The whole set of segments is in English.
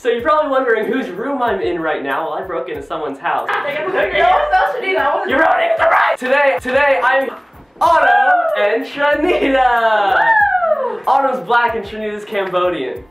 So you're probably wondering whose room I'm in right now. Well, I broke into someone's house. No, no, Shanita, I wasn't. You're running the right. Today, today I'm Otto and Shanita. Woo! Otto's black and Shanita's Cambodian.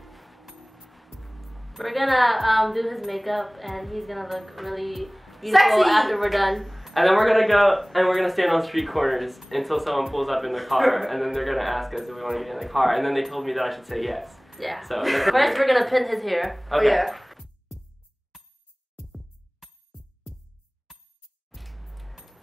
We're gonna um, do his makeup and he's gonna look really beautiful Sexy. after we're done. And then we're gonna go and we're gonna stand on street corners until someone pulls up in their car, and then they're gonna ask us if we want to get in the car, and then they told me that I should say yes. Yeah. So First, we're gonna pin his hair. Oh okay. yeah.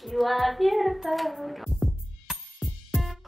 You are beautiful.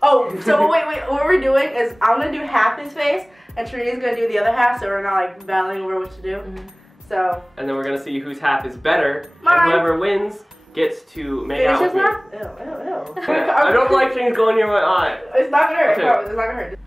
Oh, so wait, wait. What we're doing is I'm gonna do half his face, and Trinita's gonna do the other half, so we're not like battling over what to do. Mhm. So And then we're gonna see whose half is better, Mine. and whoever wins gets to make finish out with me. half. Ew, ew, ew. I don't like things going near my eye. It's not gonna hurt. Okay. I It's not gonna hurt.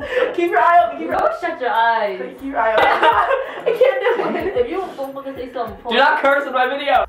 keep your eye open. Keep your, Don't shut your eyes. keep your eye open. I can't do it. If you don't fucking say something, Do not curse in my video.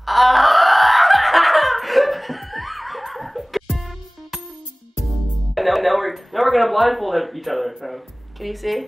And now, now we're now we're gonna blindfold each other. So Can you see?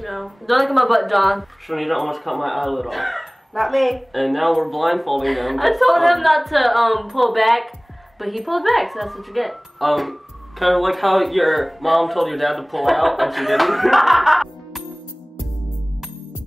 No. Don't look at my butt, John. Shanita almost cut my eyelid off, Not me. and now we're blindfolding them. I told him not to um pull back, but he pulled back, so that's what you get. Um, kind of like how your mom told your dad to pull out and she didn't.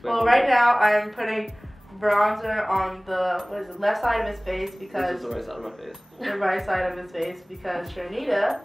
Well, right now I'm putting bronzer on the what is it, left side of his face This because is the right side of my face. the right side of his face because Trinita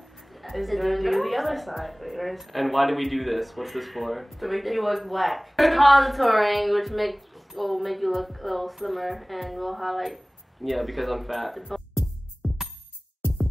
is gonna do the other side. Wait, And why do we do this? What's this for? to make you look black. Contouring, which make will make you look a little slimmer, and will highlight. Yeah, because I'm fat.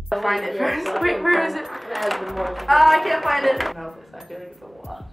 Find it first. Wait, where is it? It has the more. Oh, I can't find it. No, this I feel like it's a lot.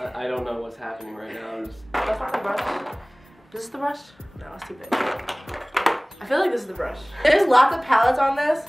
I, I don't know what's happening right now. I'm just. That's not the brush. Is this the brush? No, it's too big. I feel like this is the brush. There's lots of palettes on this.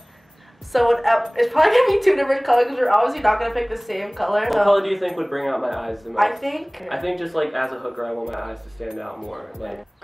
So uh, it's probably gonna be two different colors because we're obviously not gonna pick the same color. What So color do you think would bring out my eyes the most? I think. I think just like as a hooker, I want my eyes to stand out more. Like.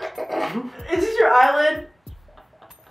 Is this your eyelid?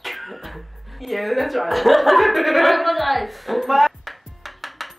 Yeah, that's right. eyelid. Look eyes. But-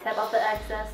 Tap out the excess.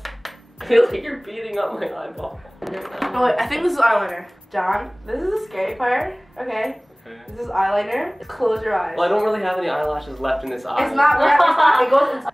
I feel like you're beating up my eyeball. oh wait, I think this is eyeliner. John, this is the scary part. Okay, Okay. this is eyeliner. Close your eyes. Well, I don't really have any eyelashes left in this eye. It's not red. It's not, it goes. Into,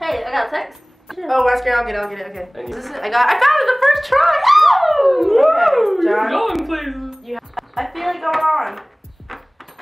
Hey, I got a text. oh, mascara. I'll get it. I'll get it. Okay. And you- This is it. I got. I found it the first try. Woo! Okay, John. Keep going, please. I feel it going on.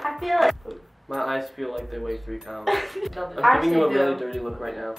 I feel it. My eyes feel like they weigh three pounds. I'm I giving you a actually really dirty look right now.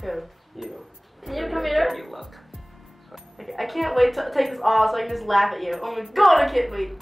Good. You. Can you come here? Dirty look. Okay, I can't wait to take this off so I can just laugh at you. Oh my god, I can't wait.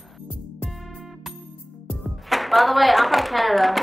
By the way, I'm from Canada.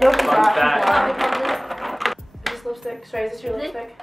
No, she's Fun fact. Is this lipstick? Sorry, is this your lipstick?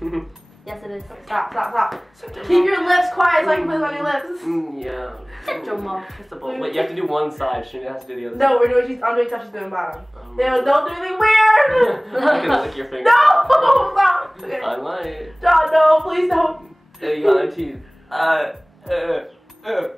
Yes, it is. Stop, stop, stop. Keep your lips quiet so I can put it on your lips. Mm, yeah. Shut your mouth. Ball. Wait, you have to do one side. She has to do the other. No, we're doing. She's, I'm doing top. She's doing bottom. Um, No, don't do anything weird. I'm gonna lick your finger. No, stop. Okay. I might. John, no, please don't. There you got my teeth. Uh, uh, uh.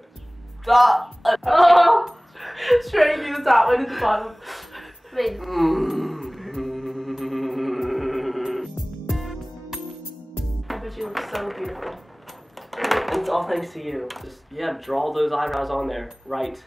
Stop. Oh! Straight to the top, and to the bottom. Wait, Mm. You look so beautiful. It's all thanks to you. Just yeah, draw those eyebrows on there. Right.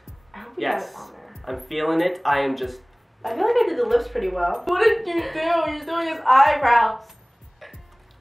Yes. got it on there. I'm feeling it. I am just. I feel like I did the lips pretty well. What did you do? You're doing his eyebrows.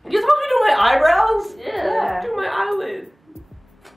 You're supposed to do my eyebrows? yeah. Do my eyelid.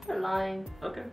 You're lying. Okay.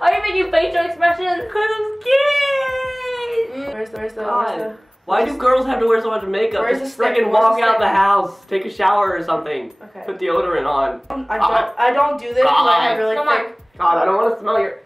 Are you making facial expressions? Cause I'm scared. Mm. Where's the, where's the, God. where's Why do girls have to wear so much makeup? Where's Just the freaking walk out the house, take a shower or something. the, okay. Put deodorant on. I don't, I don't do this because I have really Come on. God, I don't want to smell your.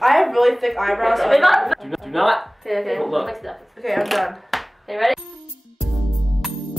I have really thick eyebrows. so- Wait, not- Do not. Do not. Okay, okay. Well, look. Mix it up. Okay, I'm done. Okay, ready?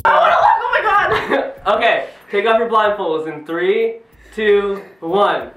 Oh, my god! okay, take off your blindfolds in three, two, one.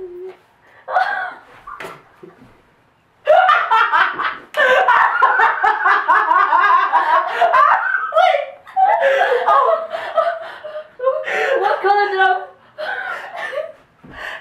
what color did I?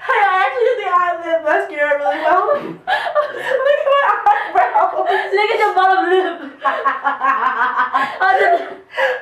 Hey, I actually did the eyelid mascara really well. Look at my eyebrows. Look at your bottom lip. I did.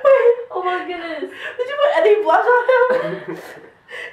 Wait, Oh my goodness. did you put any blush on him?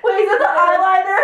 Wait, is that the eyeliner?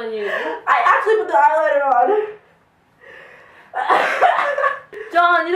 on you. I actually put the eyeliner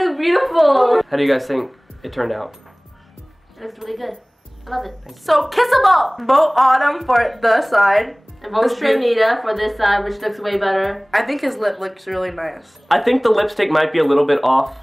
on. John, you look beautiful. How do you guys think it turned out? It looks really good. I love it. so kissable. Vote Autumn for the side. And vote This Trinita for this side, which looks way better. I think his lip looks really nice. I think the lipstick might be a little bit off,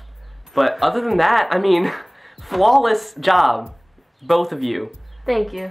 but other than that, I mean, flawless job, both of you. Thank you.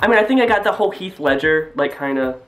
I mean, I think I got the whole Heath Ledger like kind of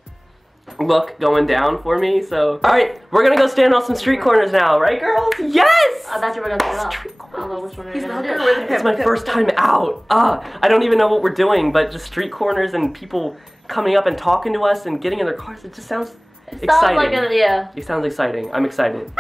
look going down for me. So, all right, we're gonna go stand on some street corners now, right, girls? Yes. I thought you were gonna turn up. I don't know which one you're He's gonna not do. good. It's my first time out. Ah, I don't even know what we're doing, but just street corners and people coming up and talking to us and getting in their cars. It just sounds Sounds exciting. like an yeah. it sounds exciting. I'm excited.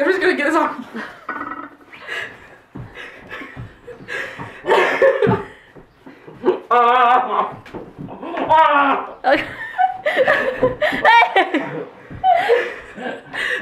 I'm just gonna get this on.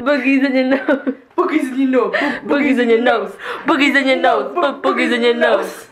Boogies in your nose. Boogies in your nose. Boogies in your nose. Boogies in your nose. Bo- Boogies in your nose.